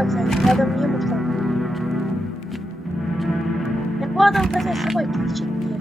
bak sen. Adam niye mutlu? Ya bu adam zaten sabah gidecek diye.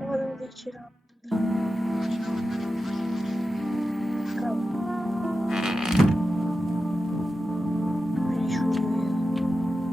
Bu adamı da içeri aldım.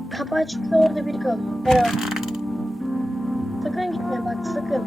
Kapı açıkta orada biri kalıyor. Merhaba. Sakın gitme bak sakın.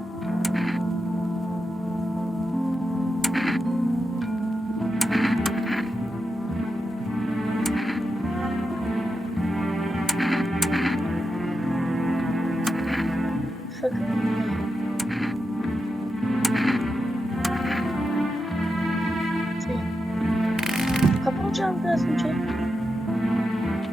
Kapı mı çaldı az önce?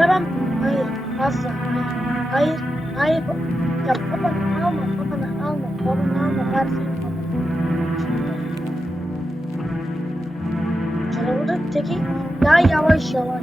Ben hayır asla hayır hayır ya babanı alma babanı alma babanı alma ver seni babanı. Canavarın teki ya yavaş yavaş.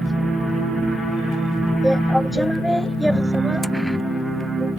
Ve alacağım ve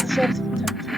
düşersin tabii ki.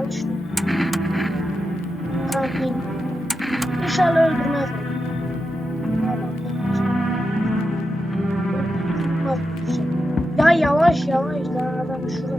Al şunu. Kamping. İnşallah. Öldürmez yavaş yavaş daha adam şurada.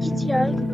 Git ya. Git.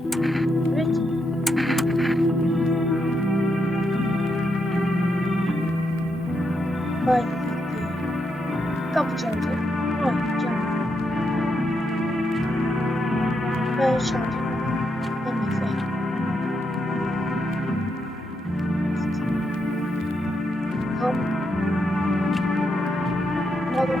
Bu adam,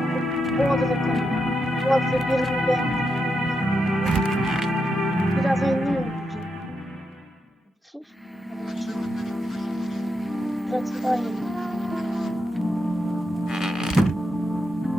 bu odada kal. Bu odada birini ben. Biraz zengin olacak. Sus. Biraz daha iyi.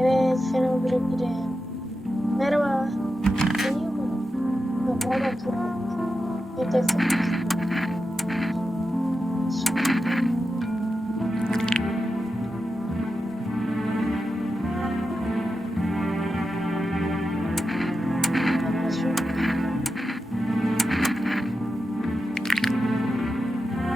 Evet, seni öldürebilirim. Merhaba. Geliyor mu? Yok, bu adam çok korkmuş.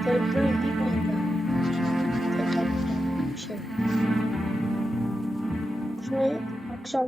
Gitmeyin de. Tekrar bir şey. Şurayı akşam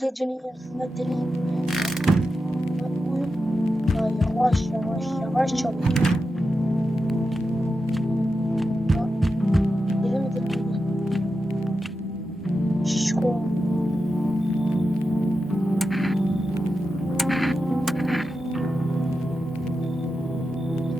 gecenin yarısında uyum. Ya yavaş yavaş yavaş çalıyor. Şişko.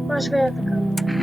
Başka yerde kaldı.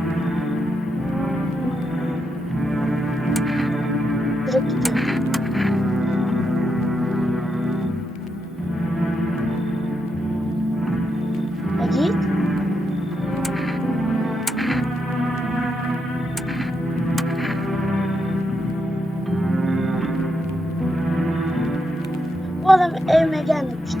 Bu adam evime gelmemiştir.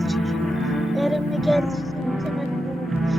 geldi. Muhtemelen olmuş.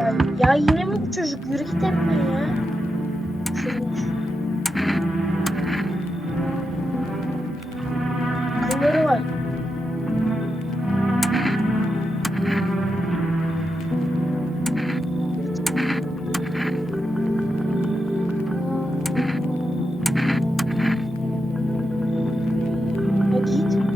Ya, ya yine mi bu çocuk? Yürü git ya.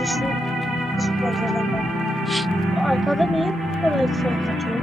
Önce şu ışıklardan bak. Bu Arkada niye bu kadar ses atıyor?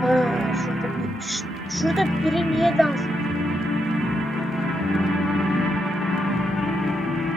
Ha, şurada bir, şurada biri niye dans?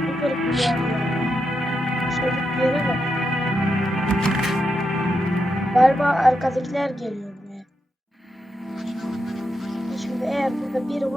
Ne garip bir yer ya. Şuradaki bir yere bak. Galiba arkadakiler geliyor buraya. Şimdi eğer burada biri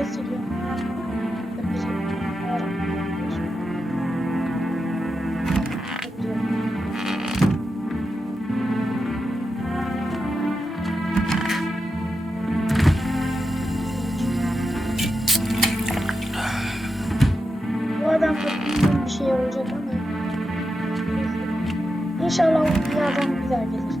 adam gelir.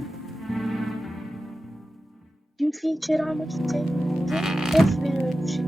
Kimseyi içeri almak isteyince hepsi beni öldürecek.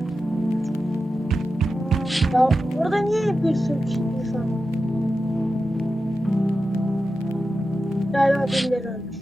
Ya orada niye sürü kişi insan? Galiba birileri ölmüş.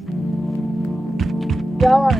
Yavaş.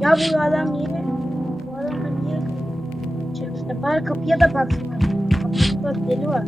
Ya bu adam yine bu adamlar niye içerisinde? Bari kapıya da baksınlar. Kapıda deli var.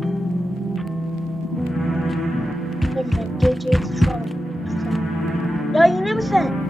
Güzel geleceğiz şu an. Ya yine mi sen?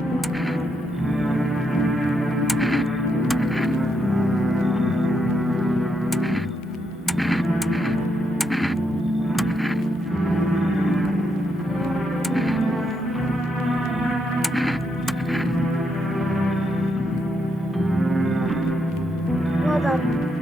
Bu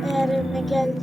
eğer evime geldi.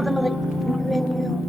Bu adama da güveniyorum.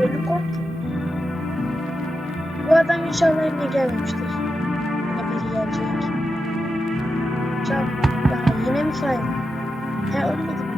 Ölü korktu. Bu adam inşallah evine gelmemiştir. Yine biri gelecek. Ya yine mi sen? He ölmedim.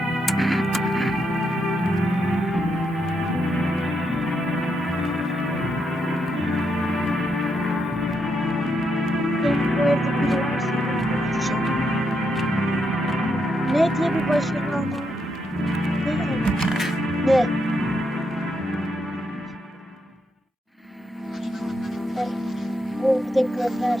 Gözler.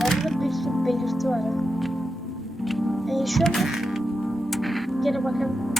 Bende bir sürü belirti var ha. E, yaşıyor mu? Gene bakalım.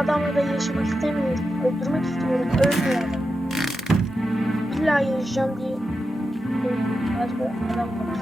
Adamla da yaşamak istemiyorum. Öldürmek istiyorum. Ölmüyor adam. İlla yaşayacağım diye. Acaba adam var.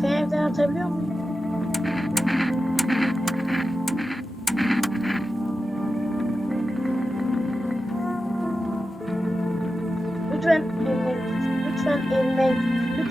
Sen evden atabiliyor musun?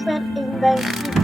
Lütfen evimden git.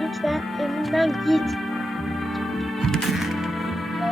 Lütfen evimden git.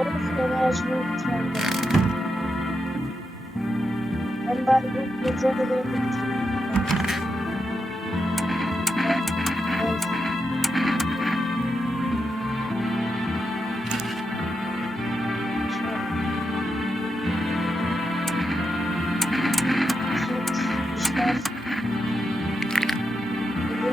Orası enerjimi gerek. Ben bari bu mücadeleyi bitireyim. Evet.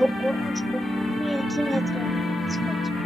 Çok korkunç bu. Bir iki metre çıkacak.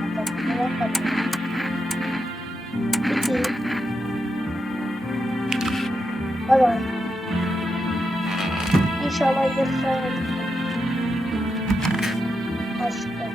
Hatta neler kadar. Bitti. Bay bay. İnşallah yarışlar. Aşkta.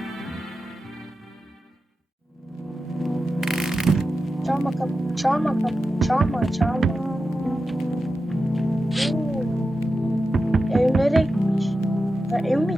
Çalma kapıyı, çalma kapıyı, çalma, çalma. Oo. Ev nereye gitmiş? Ya ev mi?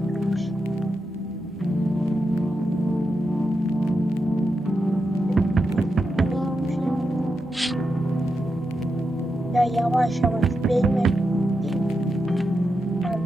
Ya yavaş yavaş benim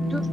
dur.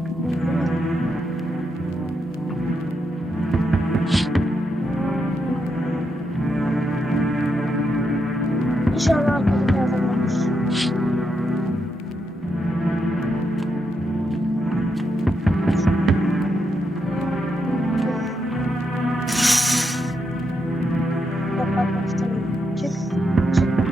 İnşallah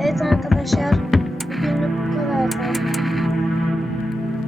Evet arkadaşlar. Bugünlük bu kadardı.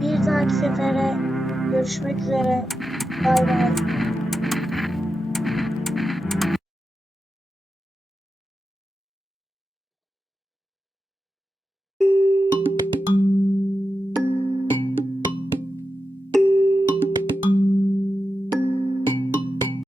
Bir dahaki sefere görüşmek üzere. Bay bay.